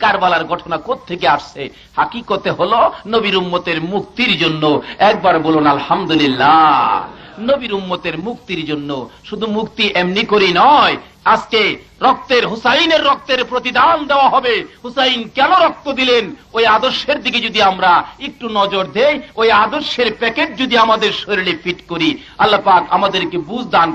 কারবালার ঘটনা থেকে আসছে? হাকিকতে হলো নবীর উম্মতের মুক্তির জন্য। একবার বলুন, আলহামদুলিল্লাহ। নবীর উম্মতের মুক্তির জন্য। শুধু মুক্তি এমনি করি নয়, আজকে রক্তের, হুসাইনের রক্তের প্রতিদান দেওয়া হবে। হুসাইন কেন রক্ত দিলেন? ওই আদর্শের দিকে যদি আমরা একটু নজর দেই, ওই আদর্শের প্যাকেট যদি আমাদের শরীরে ফিট করি, আল্লাহ পাক আমাদেরকে বুঝ দান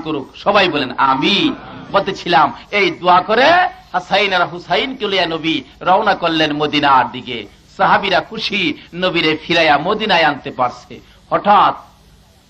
করুক। সবাই বলেন আমি বলতেছিলাম এই দোয়া করে হাসাইন আর হুসাইন কেলিয়া নবী রওনা করলেন মদিনার দিকে। সাহাবিরা খুশি নবীরে ফিরাইয়া মদিনায় আনতে পারছে। হঠাৎ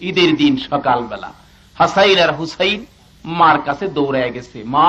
ঈদের দিন সকালবেলা হাসাইন আর হুসাইন মার কাছে দৌড়ায় গেছে। মা,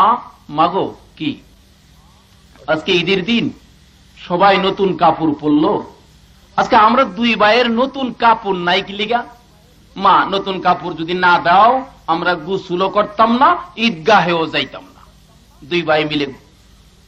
মাগো, কি? আজকে ঈদের দিন সবাই নতুন কাপড় পরলো। আজকে আমরা দুই ভাইয়ের নতুন কাপড় নাই কি লিগা। মা, নতুন কাপড় যদি না দাও আমরা গুসুলও করতাম না, ঈদগাহেও যাইতাম না। দুই ভাই মিলে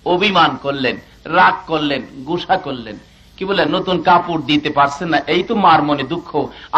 অভিমান করলেন, রাগ করলেন, গুসা করলেন। কি বলে, নতুন কাপড় দিতে পারছেন না, এই তো মার মনে দুঃখ।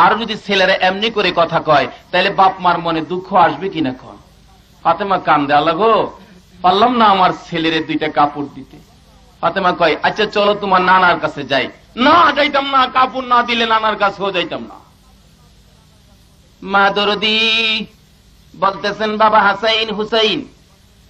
আর যদি ছেলেরা এমনি করে কথা কয় তাহলে বাপ মার মনে দুঃখ আসবে কিনা কন? ফাতেমা কান্দে, আল্লাহ গো, পারলাম না আমার ছেলের দুইটা কাপড় দিতে। ফাতেমা কয় আচ্ছা চলো তোমার নানার কাছে যাই। না, যাইতাম না, কাপড় না দিলে নানার কাছেও যাইতাম না। মা দরদি বলতেছেন, বাবা হাসাইন হুসাইন,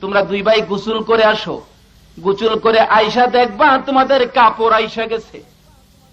তোমরা দুই ভাই গোসল করে আসো। গোসল করে আইসা দেখবা তোমাদের কাপড় আইসা গেছে।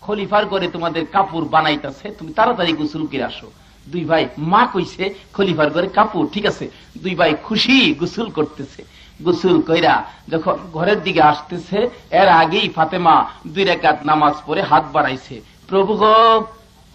খলিফার করে তোমাদের কাপড় বানাইতেছে, তুমি তাড়াতাড়ি গোসল করে আসো। দুই ভাই, মা কইছে খলিফার করে কাপড়, ঠিক আছে? দুই ভাই খুশি গোসল করতেছে। গোসল কইরা যখন ঘরের দিকে আসতেছে, এর আগেই ফাতেমা দুই রেখাত নামাজ পড়ে হাত বাড়াইছে। প্রভু গো,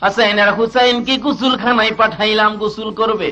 হাসাইন আর হুসাইন কি গুসুল খানায় পাঠাইলাম, গুসুল করবে?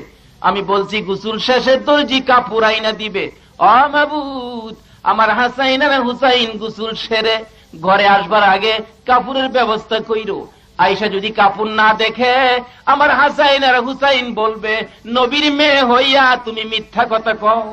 আমি বলছি, গুসুল শেষে দর্জি কাপড় আইনা দিবে। অমাবুত আমার হাসাইন আর হুসাইন গুসুল সেরে ঘরে আসবার আগে কাপড়ের ব্যবস্থা কইরো। আইসা যদি কাপড় না দেখে, আমার হাসাইন আর হুসাইন বলবে, নবীর মেয়ে হইয়া তুমি মিথ্যা কথা কও।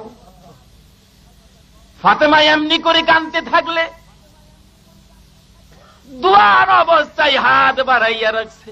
ফাতেমা এমনি করে কানতে থাকলে, দুয়ার অবস্থায় হাত বাড়াইয়া রাখছে।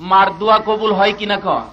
মার দোয়া কবুল হয় কিনা কন?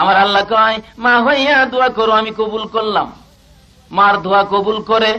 আমার আল্লাহ কয়, মা হইয়া দোয়া করো, আমি কবুল করলাম। মার দোয়া কবুল করে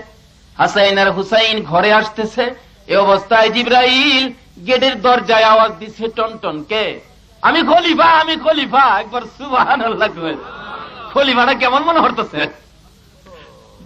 হাসাইন আর হুসাইন ঘরে আসতেছে। এ অবস্থায় জিব্রাইল গেটের দরজায় আওয়াজ দিছে, টন টন, কে? আমি খলিফা আমি খলিফা। একবার সুবাহান আল্লাহ খলিফাটা কেমন মনে হতেছে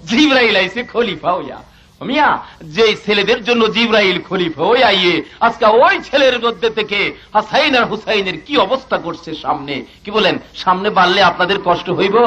জিব্রাইল আইছে খলিফা হইয়া। মিয়া যে ছেলেদের জন্য জিব্রাইল হই আইয়ে, আজকে ওই ছেলের মধ্যে থেকে হাসাইন আর হুসাইনের কি অবস্থা করছে সামনে? কি বলেন, সামনে বাড়লে আপনাদের কষ্ট হইব?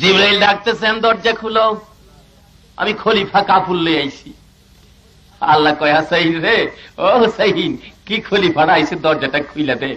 জিব্রাইল ডাকতেছেন, দরজা খুলো। আমি খলিফা কাপুর লই আইছি। আল্লাহ কয়, হাসাইন রে, ও হুসাইন কি খলিফাটা আইছে দরজাটা খুইলা দে,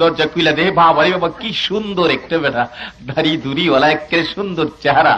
দরজা খুইলা দে। বাবা রে বাবা, কি সুন্দর একটা বেটা। দাড়ি দুরি ওলা একেবারে সুন্দর চেহারা।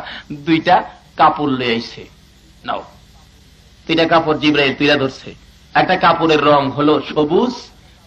দুইটা কাপড় লয়ে আইছে। নাও। দুইটা কাপড় জিব্রাইল তুইরা ধরছে। একটা কাপড়ের রং হলো সবুজ,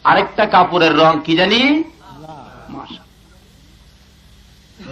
আরেকটা কাপড়ের রং কি জানি?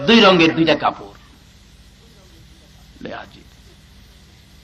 দুই রঙের দুইটা কাপড়।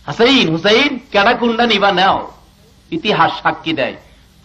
হাসাইন, হুসাইন, কেডা কুন্ডা নিবা নাও। ইতিহাস সাক্ষী দেয়।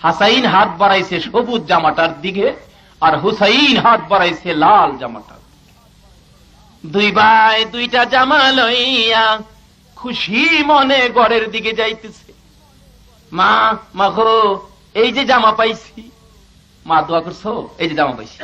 হাসাইন হাত বাড়াইছে সবুজ জামাটার দিকে, আর হুসাইন হাত বাড়াইছে লাল জামাটার। দুই ভাই দুইটা জামা লইয়া খুশি মনে ঘরের দিকে যাইতেছে। মা মা গো, এই যে জামা পাইছি, মা দোয়া করছ? এই যে জামা পাইছি।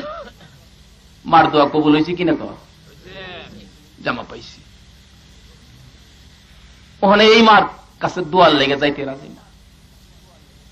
মার দোয়া কবুল হয়েছে কিনা কর? জামা পাইছি। ওখানে এই মার কাছে দোয়ার লেগে যাইতে রাজি না।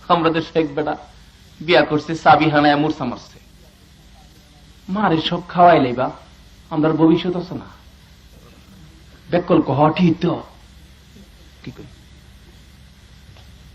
তো শেখ বেটা বিয়া করছে সাবি হানায় মূর্ছা মারছে। মারে সব খাওয়াই লাইবা আমরা ভবিষ্যৎ আছে না। বেকল কহ ঠিক তো কি কই?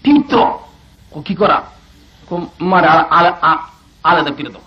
ঠিক তো ও কি করা? মারে আলাদা করে দাও।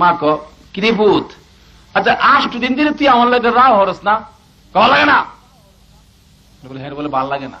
মা ক কিরে ভূত? আচ্ছা আষ্ট দিন দিনে তুই আমার লাগে রাও হরস না? কল লাগে না? বলে হ্যাঁ বলে, ভালো লাগে না।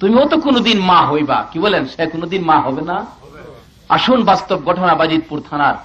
তুমিও তো কোনোদিন মা হইবা। কি বলেন? সে কোনোদিন মা হবে না? আসুন বাস্তব ঘটনা বাজিতপুর থানার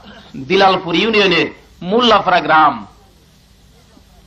দিলালপুর ইউনিয়নের মোল্লাফরা গ্রাম।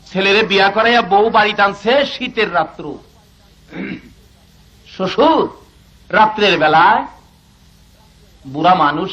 ছেলেরে বিয়া করাইয়া বউ বাড়ি টানছে শীতের রাত্র। শ্বশুর, রাত্রের বেলায় বুড়া মানুষ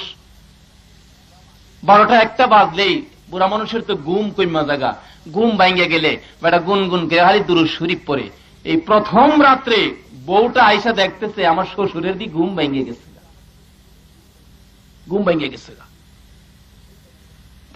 বারোটা একটা বাজলেই বুড়া মানুষের তো গুম কইমা জায়গা ঘুম ভাঙ্গে গেলে বেটা গুনগুন করে খালি দুরু শরীফ পরে। এই প্রথম রাত্রে বউটা আইসা দেখতেছে, আমার শ্বশুরের দি ঘুম ভেঙে গেছে। ঘুম ভেঙে গেছে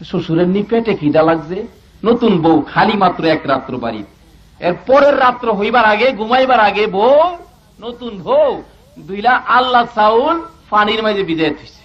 শ্বশুরের নি পেটে খিদা লাগছে, নতুন বউ খালি মাত্র এক রাত্র বাড়ি। এর পরের রাত্র হইবার আগে, ঘুমাইবার আগে বউ, নতুন বউ, দুইলা আল্লাহ চাউল পানির মাঝে বিদায় থইছে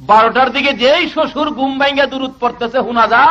বারোটার দিকে যেই শ্বশুর ঘুম ভাঙ্গা দূরত পড়তেছে, হুনা যা,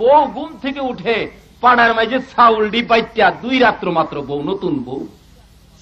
বউ ঘুম থেকে উঠে পাড়ার মাঝে চাউল ডি বাইত্যা, দুই রাত্র মাত্র বউ, নতুন বউ।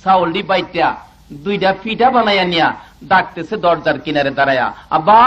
চাউল ডি বাইত্যা। দুইটা পিঠা বানাইয়া নিয়া ডাকতেছে দরজার কিনারে দাঁড়ায়া। আব্বা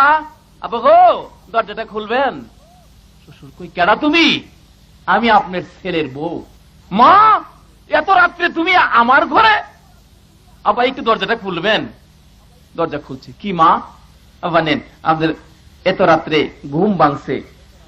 আব্বা গো, দরজাটা খুলবেন? শ্বশুর কই, কেডা তুমি? আমি আপনার ছেলের বউ। মা, এত রাত্রে তুমি আমার ঘরে? আব্বা, একটু দরজাটা খুলবেন? দরজা খুলছে। কি মা? আব্বা, নেন, আপনাদের এত রাত্রে ঘুম ভাঙছে।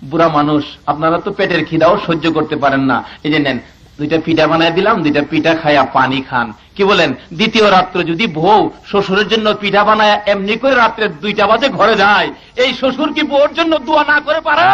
বুড়া মানুষ, আপনারা তো পেটের খিদাও সহ্য করতে পারেন না। এই যে, নেন দুইটা পিঠা বানায় দিলাম, দুইটা পিঠা খাইয়া পানি খান। কি বলেন? দ্বিতীয় রাত্র যদি বউ শ্বশুরের জন্য পিঠা বানায়, এমনি করে রাত্রে দুইটা বাজে ঘরে যায়। এই শ্বশুর কি বউর জন্য দোয়া না করে পারে?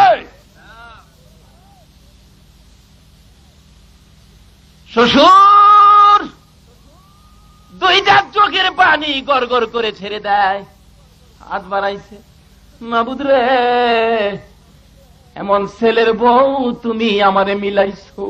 শ্বশুর, দুইটা চোখের পানি গড় করে ছেড়ে দেয়। হাত বাড়াইছে, মাবুদ রে, এমন ছেলের বউ তুমি আমারে মিলাইছো।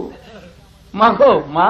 মা গো, মা,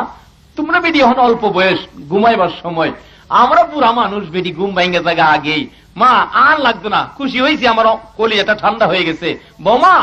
তোমরা বেটি এখন অল্প বয়স, ঘুমাইবার সময়। আমরা পুরা মানুষ বেটি ঘুম ভাঙ্গে জায়গা আগেই। মা, আর লাগতো না, খুশি হয়েছি আমার কলিজাটা ঠান্ডা হয়ে গেছে। বৌমা,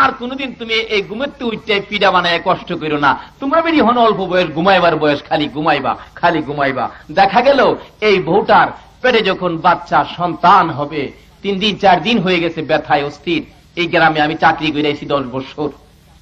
আর কোনদিন তুমি এই ঘুমের তো উঠতে পিডা বানায় কষ্ট করো না। তোমরা বেরি হন অল্প বয়স, ঘুমাইবার বয়স, খালি ঘুমাইবা খালি ঘুমাইবা। দেখা গেল, এই বউটার পেটে যখন বাচ্চা, সন্তান হবে, তিন দিন, চার দিন হয়ে গেছে, ব্যথায় অস্থির। এই গ্রামে আমি চাকরি করে এসেছি দশ বছর।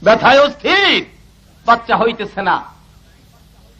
ব্যথায় অস্থির! বাচ্চা হইতেছে না।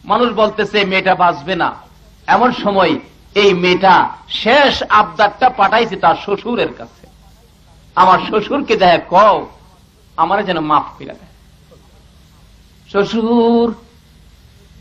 মানুষ বলতেছে, মেয়েটা বাঁচবে না। এমন সময় এই মেয়েটা শেষ আবদারটা পাঠাইছে তার শ্বশুরের কাছে। আমার শ্বশুরকে যায় কও, আমার যেন মাফ করে দেয়। শ্বশুর,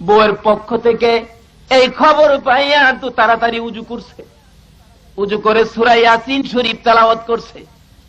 বউয়ের পক্ষ থেকে এই খবর পাইয়া তো তাড়াতাড়ি উজু করছে। উজু করে সুরাই আসিন শরীফ তালাওয়াত করছে।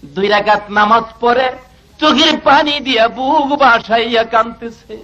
দুই রাকাত নামাজ পড়ে চোখের পানি দিয়া বুক বাসাইয়া কানতেছে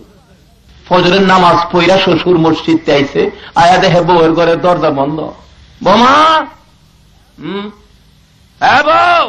ফজরের নামাজ পইরা শ্বশুর মসজিদ আইছে, আয়া দেখে বউয়ের ঘরের দরজা বন্ধ। বোমা! হ্যাঁ বউ!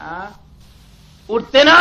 হ্যাঁ? উঠতে না।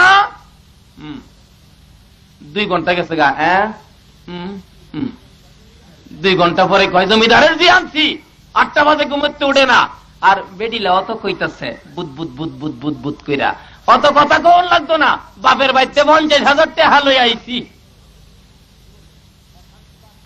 দুই ঘণ্টা গেছে গা হ্যাঁ। দুই ঘণ্টা পরে কয়, জমিদারের দিয়ে আনছি, আটটা বাজে ঘুমোতে উঠে না। আর বেডিলা অত কইতাছে বুদ বুদ বুদ বুদ বুদ বুদ কইরা। অত কথা কোন লাগতো না? বাপের বাড়িতে পঞ্চাশ হাজার টাকা লই আইছি।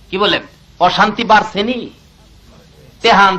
কি বলেন? অশান্তি বাড়ছেনি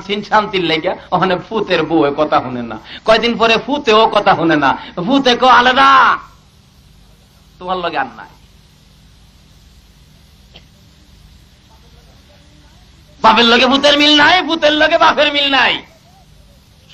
সিন শান্তির লেগে। ওখানে ফুতের কথা শুনে না। কয়দিন পরে ফুতেও কথা শুনে না। ফুতে কো আলাদা। তোমার লগে আর নাই। বাপের লগে ভূতের মিল নাই, ভূতের লগে বাপের মিল নাই।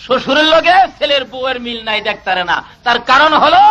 শ্বশুরের লগে ছেলের বউয়ের মিল নাই দেখতারে না। তার কারণ হলো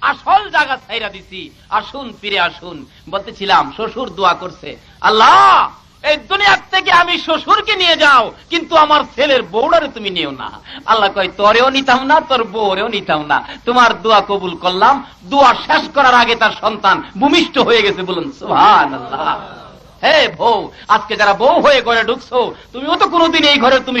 আসল জায়গা ছাইরা দিছি। আসুন, ফিরে আসুন। বলতেছিলাম, শ্বশুর দোয়া করছে। আল্লাহ, এই দুনিয়ার থেকে আমি শ্বশুরকে নিয়ে যাও, কিন্তু আমার ছেলের বউড়ারে তুমি নিও না। আল্লাহ কয়, তোরেও নিতাম না, তোর বউরেও নিতাম না। তোমার দোয়া কবুল করলাম। দোয়া শেষ করার আগে তার সন্তান ভূমিষ্ঠ হয়ে গেছে বলুন সুহান আল্লাহ হে বউ, আজকে যারা বউ হয়ে ঘরে ঢুকছো, তুমিও তো কোনোদিন এই ঘরে তুমি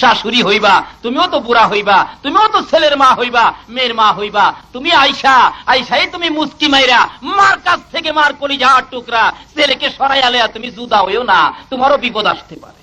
শাশুড়ি হইবা, তুমিও তো বুড়া হইবা, তুমিও তো ছেলের মা হইবা, মেয়ের মা হইবা, তুমি আইসা, আইসাই তুমি মুস্কি মাইরা, মার কাছ থেকে মার কলি যাওয়ার টুকরা, ছেলেকে সরাই আলেয়া তুমি জুদা হইও না, তোমারও বিপদ আসতে পারে।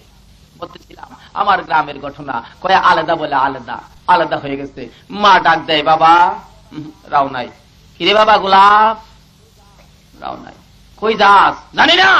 বলতেছিলাম, আমার গ্রামের ঘটনা, কয়ে আলাদা বলে আলাদা আলাদা হয়ে গেছে। মা ডাক দেয়, বাবা রাও নাই। কিরে বাবা, গোলাপ? রাও নাই। কই যাস? জানি না!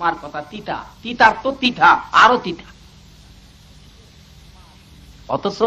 মার কথা, তিতা। তিতার তো তিতা, আরও তিতা। অথচ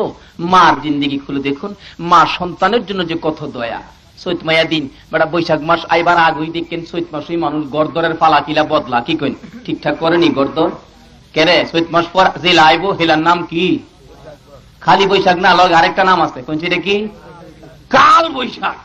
মার জিন্দিগি খুলে দেখুন, মা সন্তানের জন্য যে কত দয়া। চৈত মায়া দিন, বেটা বৈশাখ মাস আইবার আগুই দেখেন, চৈত মাসই মানুষ গরদরের পালা কিলা বদলা, কি কইন? ঠিকঠাক করেনি গরদর? কেরে চৈত মাস পর যে লাইব হেলার নাম কি? খালি বৈশাখ না, লগ আরেকটা নাম আছে কোন সেটা কি? কাল বৈশাখ।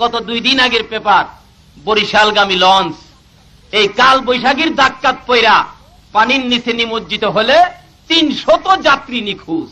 গত দুই দিন আগের পেপার বরিশালগামী লঞ্চ। এই কাল বৈশাখীর ডাক্কাত পয়রা পানির নিচে নিমজ্জিত হলে তিনশত যাত্রী নিখোঁজ।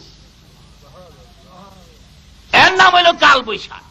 এর নাম হইল কাল বৈশাখ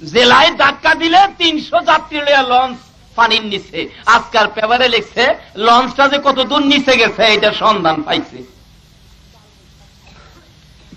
জেলায় ধাক্কা দিলে তিনশো যাত্রী লইয়া লঞ্চ পানির নিচে। আজকাল পেপারে লিখছে, লঞ্চটা যে কত দূর নিচে গেছে, এটা সন্ধান পাইছে।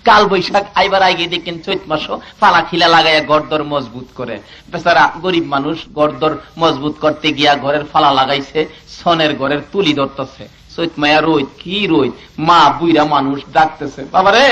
কাল বৈশাখ, আইবার আগে দেখেন চৈত মাস ফালা খিলা লাগাইয়া গড়দর মজবুত করে। বেচারা গরিব মানুষ গড়দর মজবুত করতে গিয়া ঘরের ফালা লাগাইছে, সনের ঘরের তুলি ধরতেছে। চৈত মায়া রোদ, কি রোদ? মা বুইরা মানুষ ডাকতেছে বাবা রে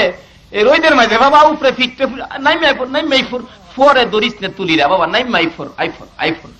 এই রোদের মাঝে বাবা উপরে ফিটতে নাই মাইফোর নাই মাইফোর ফোরে ধরিস নে তুলিরা, বাবা নাই মাইফোর আইফোর আইফোন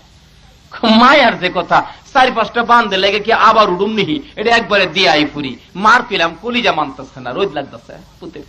মায়ার যে কথা, চারি পাঁচটা বান্ধে লেগে কি আবার উডুম নিহি? এটা একবারে দিয়ে আই ফুরি। মার পেলাম, কলিজা মানতেছে না, রোদ লাগতেছে, পুতে।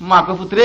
মাকে পুত্রে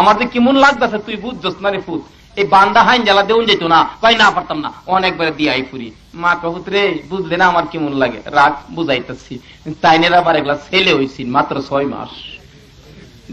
আমার যে কেমন লাগতেছে তুই বুঝছস না পুত। এই বান্দা হাইন জ্বালা দেউন যেত না পাই না পারতাম না। অনেকবার দিয়ে আই ফুরি মা পুত্রে বুঝলে না আমার কেমন লাগে? রাগ বুঝাইতেছি। তাইনের আবার এগুলা ছেলে হয়েছি মাত্র ছয় মাস।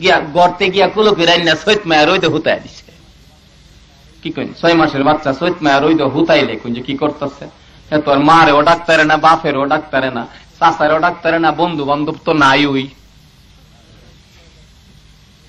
গিয়া গড়তে গিয়া কুলকে রান্না সৈত মায়া রইতে হুতাই দিছে। কি কইন, ছয় মাসের বাচ্চা সৈত মায়া রইতে হুতাইলে কুঞ্জ কি করতেছে? তোর মারে ও ডাক্তারে না বাপের ও ডাক্তারে না চাষার ও ডাক্তারে না বন্ধু বান্ধব তো নাই ওই।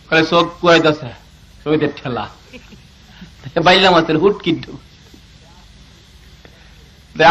কলে চোখ কুয়াইতেছে রইতে ঠেলা। বাইলা মাছের হুট কিড্ডু।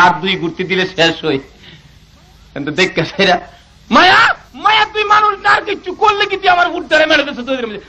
আর দুই গুর্তি দিলে শেষ হই। কিন্তু দেখতে সেরা। মায়া মায়া, তুই মানুষ না, কিচ্ছু করলে কি আমার উদ্ধারে মেরে দিচ্ছে তোদের মধ্যে?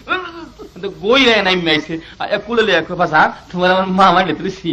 গই রে নাই মাইছে। কুলে লে একো ভাষা তোমার আমার মা মাইলে তুই সি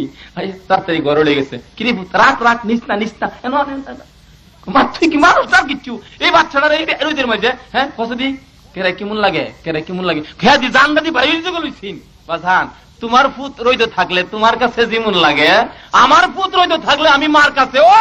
তাড়াতাড়ি লেগে গেছে। কি রে রাখ রাখ নিস না নিস না। মা তুই কি মানুষ না, কিচ্ছু? এই বাচ্চাটা এই এরোদের মধ্যে হ্যাঁ ফসদি? কেরে কেমন লাগে? কেরে কেমন লাগে? খেয়া দি জান বাজান তোমার পুত রইতে থাকলে তোমার কাছে যেমন লাগে, আমার পুত রইতে থাকলে আমি মার কাছে, ও!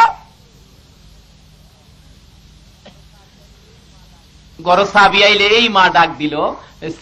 সাবি আইলে এই মা ডাক দিল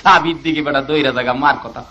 সাবির দিকে বেটা দইরা জায়গা মার কথা।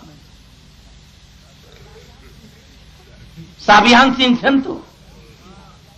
সাবি হান চিনছেন তো?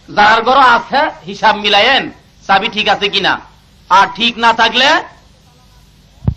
যার গড় আছে, হিসাব মিলায়েন চাবি ঠিক আছে কিনা? আর ঠিক না থাকলে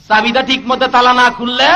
চাবিটা ঠিক মতো তালা না খুললে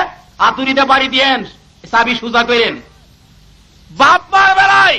আতুরিটা বাড়ি দিয়েন চাবি সোজা করেন বাপ মার বেলায়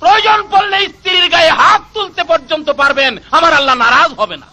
প্রয়োজন পড়লে স্ত্রীর গায়ে হাত তুলতে পর্যন্ত পারবেন, আমার আল্লাহ নারাজ হবে না।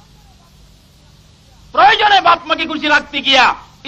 প্রয়োজনে বাপ মাকে খুশি রাখতে গিয়া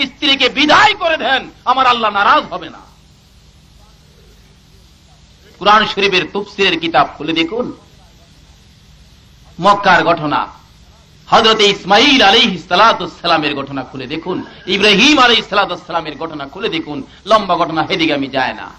স্ত্রীকে বিদায় করে দেন, আমার আল্লাহ নারাজ হবে না। কোরআন শরীফের তুফসিরের কিতাব খুলে দেখুন। মক্কার ঘটনা হজরত ইসমাইল আলী সালামের ঘটনা খুলে দেখুন। ইব্রাহিম আলী সালামের ঘটনা খুলে দেখুন। লম্বা ঘটনা হেদিকে আমি যায় না।